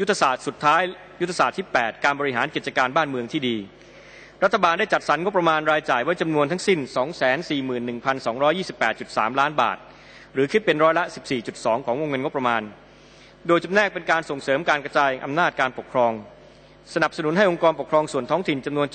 ยุทธศาสตร์สุดท้าย ยุทธศาสตร์ที่ 8 การบริหารกิจการบ้านเมืองที่ดี รัฐบาลได้จัดสรรงบประมาณรายจ่ายไว้จำนวนทั้งสิ้น 241,228.3 ล้านบาท หรือคิดเป็นร้อยละ 14.2 ของวงเงินงบประมาณ โดยจำแนกเป็นการส่งเสริมการกระจายอำนาจการปกครอง สนับสนุนให้องค์กรปกครองส่วนท้องถิ่นจำนวน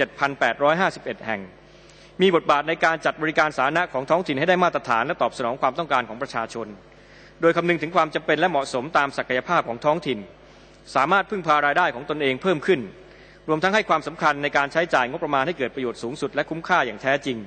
7,851 แห่ง มีบทบาทในการจัดบริการสาธารณะของท้องถิ่นให้ได้มาตรฐานและตอบสนองความต้องการของประชาชน โดยคำนึงถึงความจำเป็นและเหมาะสมตามศักยภาพของท้องถิ่น สามารถพึ่งพารายได้ของตนเองเพิ่มขึ้น รวมทั้งให้ความสำคัญในการใช้จ่ายงบประมาณให้เกิดประโยชน์สูงสุดและคุ้มค่าอย่างแท้จริง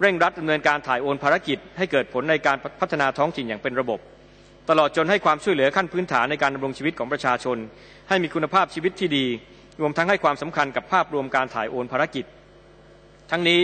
เร่งรัดดำเนินการถ่ายโอนภารกิจ ให้เกิดผลในการพัฒนาท้องถิ่นอย่างเป็นระบบ ตลอดจนให้ความช่วยเหลือขั้นพื้นฐานในการดำรงชีวิตของประชาชน ให้มีคุณภาพชีวิตที่ดี รวมทั้งให้ความสำคัญกับภาพรวมการถ่ายโอนภารกิจ ทั้งนี้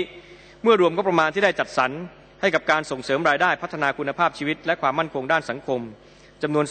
เมื่อรวมงบประมาณที่ได้จัดสรรให้กับการส่งเสริมรายได้พัฒนาคุณภาพชีวิต และความมั่นคงด้านสังคม จำนวน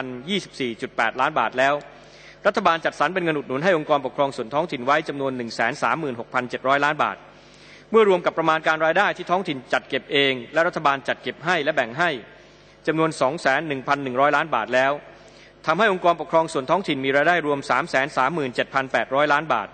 31,024.8 ล้านบาทแล้ว รัฐบาลจัดสรรเป็นเงินอุดหนุนให้องค์กรปกครองส่วนท้องถิ่นไว้จำนวน 136,700 ล้านบาท เมื่อรวมกับประมาณการรายได้ที่ท้องถิ่นจัดเก็บเอง และรัฐบาลจัดเก็บให้และแบ่งให้จำนวน 21,100 ล้านบาทแล้วทำให้องค์กรปกครองส่วนท้องถิ่นมีรายได้รวม 337,800 ล้านบาท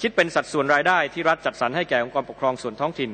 คิดเป็นสัดส่วนรายได้ที่รัฐจัดสรรให้แก่องค์กรปกครองส่วนท้องถิ่น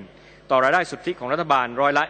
ต่อรายได้สุทธิของรัฐบาลร้อยละ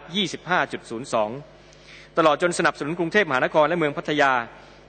25.02 ตลอดจนสนับสนุนกรุงเทพมหานครและเมืองพัทยา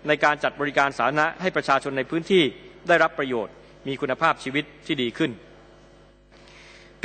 ในการจัดบริการสาธารณะให้ประชาชนในพื้นที่ได้รับประโยชน์ มีคุณภาพชีวิตที่ดีขึ้น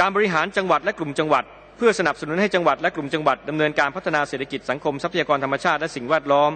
การบริหารจังหวัดและกลุ่มจังหวัด เพื่อสนับสนุนให้จังหวัดและกลุ่มจังหวัดดำเนินการพัฒนาเศรษฐกิจสังคมทรัพยากรธรรมชาติและสิ่งแวดล้อม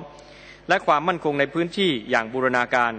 และความมั่นคงในพื้นที่อย่างบูรณาการ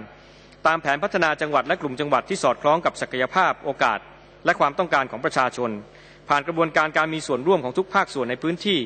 ตามแผนพัฒนาจังหวัดและกลุ่มจังหวัดที่สอดคล้องกับศักยภาพโอกาส และความต้องการของประชาชน ผ่านกระบวนการการมีส่วนร่วมของทุกภาคส่วนในพื้นที่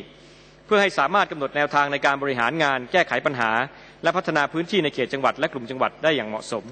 เพื่อให้สามารถกำหนดแนวทางในการบริหารงาน แก้ไขปัญหา และพัฒนาพื้นที่ในเขตจังหวัดและกลุ่มจังหวัดได้อย่างเหมาะสม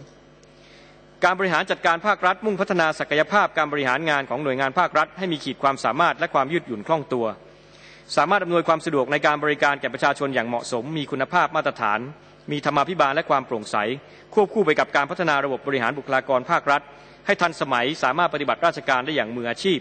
การบริหารจัดการภาครัฐ มุ่งพัฒนาศักยภาพการบริหารงานของหน่วยงานภาครัฐ ให้มีขีดความสามารถและความยืดหยุ่นคล่องตัว สามารถอำนวยความสะดวกในการบริการแก่ประชาชนอย่างเหมาะสม มีคุณภาพมาตรฐาน มีธรรมาภิบาลและความโปร่งใส ควบคู่ไปกับการพัฒนาระบบบริหารบุคลากรภาครัฐ ให้ทันสมัยสามารถปฏิบัติราชการได้อย่างมืออาชีพ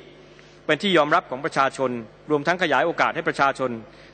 เป็นที่ยอมรับของประชาชน รวมทั้งขยายโอกาสให้ประชาชน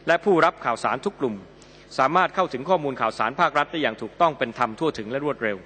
และผู้รับข่าวสารทุกกลุ่ม สามารถเข้าถึงข้อมูลข่าวสารภาครัฐได้อย่างถูกต้องเป็นธรรมทั่วถึงและรวดเร็ว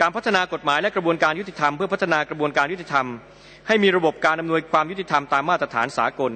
การพัฒนากฎหมายและกระบวนการยุติธรรมเพื่อพัฒนากระบวนการยุติธรรม ให้มีระบบการอำนวยความยุติธรรมตามมาตรฐานสากล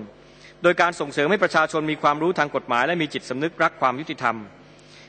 โดยการส่งเสริมให้ประชาชนมีความรู้ทางกฎหมาย และมีจิตสำนึกรักความยุติธรรม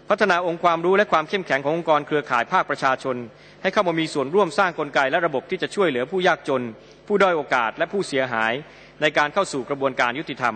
พัฒนาองค์ความรู้และความเข้มแข็งขององค์กรเครือข่ายภาคประชาชน ให้เข้ามามีส่วนร่วมสร้างกลไกและระบบที่จะช่วยเหลือผู้ยากจน ผู้ด้อยโอกาสและผู้เสียหาย ในการเข้าสู่กระบวนการยุติธรรม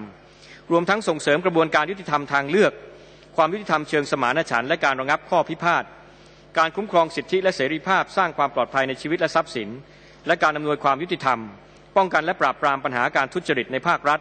รวมทั้งส่งเสริมกระบวนการยุติธรรมทางเลือก ความยุติธรรมเชิงสมานฉันท์และการระงับข้อพิพาทการคุ้มครองสิทธิและเสรีภาพสร้างความปลอดภัยในชีวิตและทรัพย์สิน และการอำนวยความยุติธรรม ป้องกันและปราบปรามปัญหาการทุจริตในภาครัฐ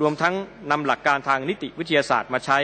รวมทั้งนำหลักการทางนิติวิทยาศาสตร์มาใช้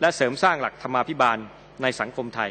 และเสริมสร้างหลักธรรมาภิบาลในสังคมไทย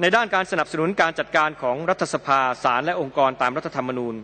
ในด้านการสนับสนุนการจัดการของรัฐสภาศาลและองค์กรตามรัฐธรรมนูญ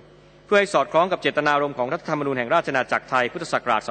เพื่อให้สอดคล้องกับเจตนารมณ์ของรัฐธรรมนูญแห่งราชอาจักรไทยพุทธศักราช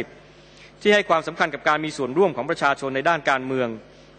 2550 ที่ให้ความสำคัญกับการมีส่วนร่วมของประชาชนในด้านการเมือง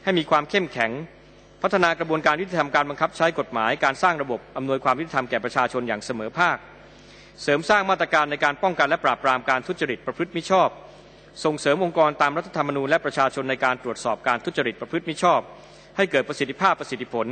ให้มีความเข้มแข็ง พัฒนากระบวนการยุติธรรมการบังคับใช้กฎหมายการสร้างระบบอำนวยความยุติธรรมแก่ประชาชนอย่างเสมอภาค เสริมสร้างมาตรการในการป้องกันและปราบปรามการทุจริตประพฤติมิชอบ ส่งเสริมองค์กรตามรัฐธรรมนูญและประชาชนในการตรวจสอบการทุจริตประพฤติมิชอบ ให้เกิดประสิทธิภาพประสิทธิผล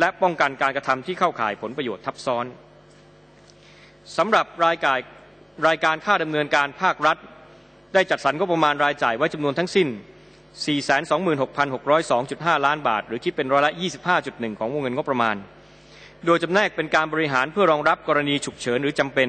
และป้องกันการกระทำที่เข้าข่ายผลประโยชน์ทับซ้อนสำหรับรายการรายการค่าดำเนินการภาครัฐ ได้จัดสรรงบประมาณรายจ่ายไว้จำนวนทั้งสิ้น 426,602.5 ล้านบาท หรือคิดเป็นร้อยละ 25.1 ของวงเงินงบประมาณ โดยจำแนกเป็นการบริหารเพื่อรองรับกรณีฉุกเฉินหรือจำเป็น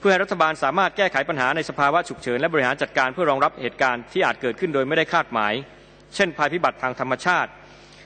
เพื่อให้รัฐบาลสามารถแก้ไขปัญหาในสภาวะฉุกเฉินและบริหารจัดการเพื่อรองรับเหตุการณ์ที่อาจเกิดขึ้นโดยไม่ได้คาดหมาย เช่น ภัยพิบัติทางธรรมชาติ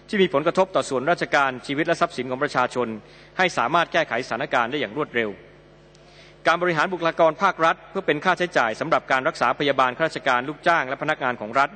ที่มีผลกระทบต่อส่วนราชการชีวิตและทรัพย์สินของประชาชน ให้สามารถแก้ไขสถานการณ์ได้อย่างรวดเร็ว การบริหารบุคลากรภาครัฐ เพื่อเป็นค่าใช้จ่ายสำหรับการรักษาพยาบาลข้าราชการลูกจ้างและพนักงานของรัฐ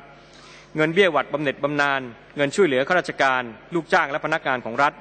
เงินเบี้ยหวัดบำเหน็จบำนาญเงินช่วยเหลือข้าราชการ ลูกจ้างและพนักงานของรัฐ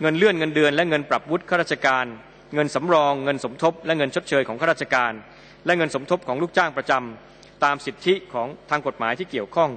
เงินเลื่อนเงินเดือนและเงินปรับวุฒิข้าราชการ เงินสำรอง เงินสมทบ และเงินชดเชยของข้าราชการ และเงินสมทบของลูกจ้างประจำตามสิทธิของทางกฎหมายที่เกี่ยวข้อง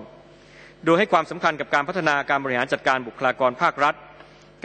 โดยให้ความสำคัญกับการพัฒนาการบริหารจัดการบุคลากรภาครัฐ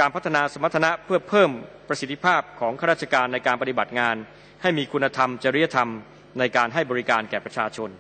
การพัฒนาสมรรถนะเพื่อเพิ่มประสิทธิภาพของข้าราชการในการปฏิบัติงาน ให้มีคุณธรรม จริยธรรม ในการให้บริการแก่ประชาชน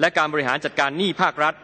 และการบริหารจัดการหนี้ภาครัฐ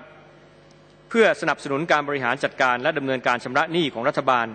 เพื่อสนับสนุนการบริหารจัดการและดำเนินการชำระหนี้ของรัฐบาล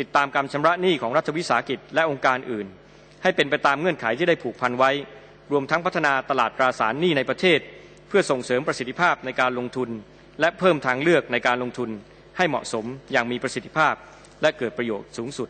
ติดตามการชำระหนี้ของรัฐวิสาหกิจและองค์การอื่น ให้เป็นไปตามเงื่อนไขที่ได้ผูกพันไว้ รวมทั้งพัฒนาตลาดตราสารหนี้ในประเทศ เพื่อส่งเสริมประสิทธิภาพในการลงทุน และเพิ่มทางเลือกในการลงทุน ให้เหมาะสมอย่างมีประสิทธิภาพ และเกิดประโยชน์สูงสุด